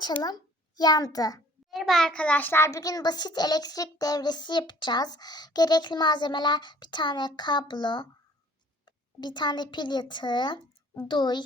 Açalım. Yandı. Merhaba arkadaşlar. Bugün basit elektrik devresi yapacağız. Gerekli malzemeler bir tane kablo, bir tane pil yatağı, duy,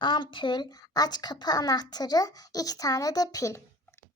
ampul, aç kapı anahtarı, iki tane de pil.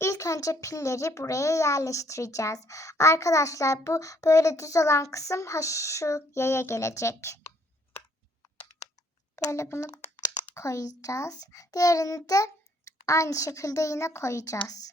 İlk önce pilleri buraya yerleştireceğiz. Arkadaşlar bu böyle düz olan kısım ha şu yaya gelecek. Böyle bunu koyacağız. Diğerini de aynı şekilde yine koyacağız.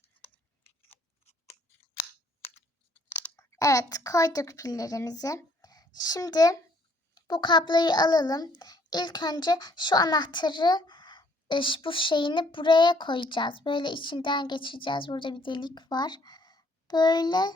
Evet koyduk pillerimizi. Şimdi bu kabloyu alalım. İlk önce şu anahtarı e, bu şeyini buraya koyacağız. Böyle içinden geçireceğiz. Burada bir delik var. Böyle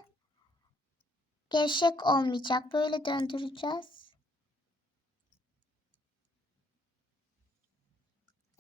gevşek olmayacak. Böyle döndüreceğiz.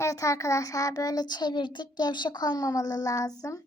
Evet arkadaşlar böyle çevirdik. Gevşek olmamalı lazım.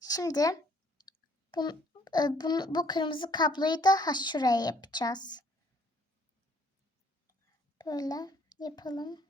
Şimdi bu, e, bu, bu kırmızı kabloyu da ha şuraya yapacağız. Böyle yapalım.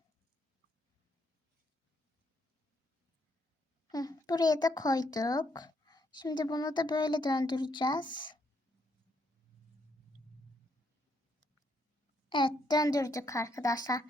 Hı, buraya da koyduk. Şimdi bunu da böyle döndüreceğiz. Evet döndürdük arkadaşlar.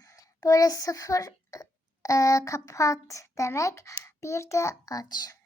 Böyle sıfır e, kapat demek. Bir de aç.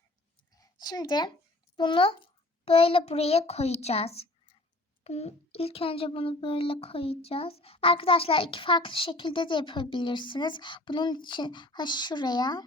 Şimdi bunu böyle buraya koyacağız. İlk önce bunu böyle koyacağız. Arkadaşlar iki farklı şekilde de yapabilirsiniz. Bunun için ha şuraya.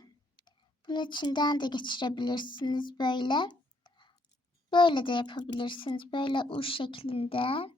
Bunun içinden de geçirebilirsiniz böyle. Böyle de yapabilirsiniz. Böyle U şeklinde.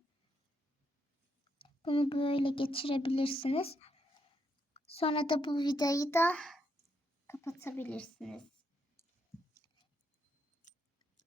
Bunu böyle geçirebilirsiniz. Sonra da bu vidayı da kapatabilirsiniz.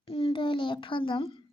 Böyle yapalım.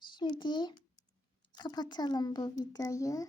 Şimdi kapatalım bu vidayı.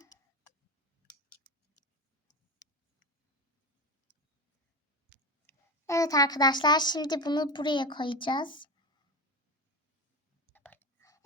Evet arkadaşlar şimdi bunu buraya koyacağız.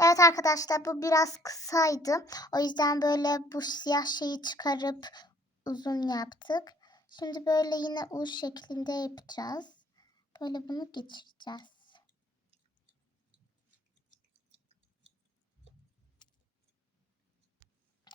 Evet arkadaşlar bu biraz kısaydı. O yüzden böyle bu siyah şeyi çıkarıp uzun yaptık. Şimdi böyle yine U şeklinde yapacağız. Böyle bunu geçireceğiz.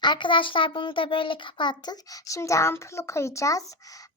Arkadaşlar bunu da böyle kapattık. Şimdi ampulü koyacağız.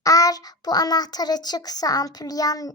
Eğer bu anahtar açıksa ampul yan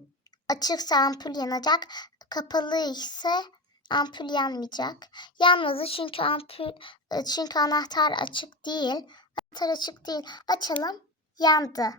açıksa ampul yanacak. Kapalı ise ampul yanmayacak. Yanmadı çünkü ampul e, çünkü anahtar açık değil. Anahtar açık değil. Açalım. Yandı.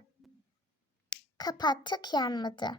Kapattık yanmadı.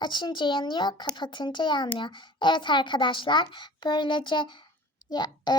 Açınca yanıyor, kapatınca yanmıyor. Evet arkadaşlar, böylece ya, e,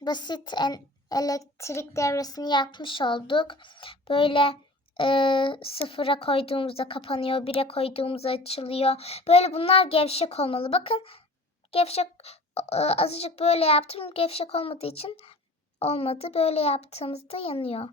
basit en, elektrik devresini yapmış olduk. Böyle e, sıfıra koyduğumuzda kapanıyor, bire koyduğumuzda açılıyor. Böyle bunlar gevşek olmalı. Bakın gevşek e, azıcık böyle yaptım. Gevşek olmadığı için olmadı. Böyle yaptığımızda yanıyor.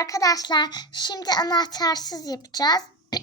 Arkadaşlar şimdi anahtarsız yapacağız.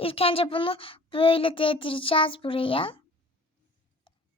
İlk önce bunu böyle değdireceğiz buraya.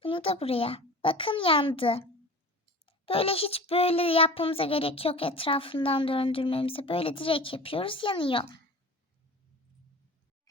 Bunu da buraya. Bakın yandı. Böyle hiç böyle yapmamıza gerek yok etrafından döndürmemize. Böyle direkt yapıyoruz yanıyor.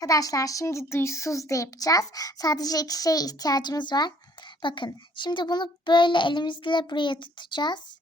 Arkadaşlar şimdi duysuz da yapacağız. Sadece iki şeye ihtiyacımız var. Bakın şimdi bunu böyle elimizle buraya tutacağız.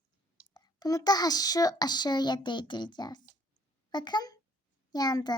Bunu daha şu aşağıya değdireceğiz. Bakın yandı.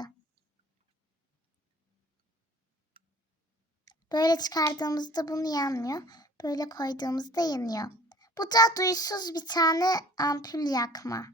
Böyle çıkardığımızda bunu yanmıyor. Böyle koyduğumuzda yanıyor. Bu da duysuz bir tane ampul yakma.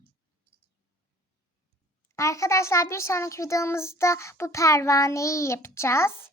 Arkadaşlar bir sonraki videomuzda bu pervaneyi yapacağız.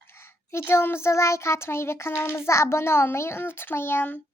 Videomuza like atmayı ve kanalımıza abone olmayı unutmayın.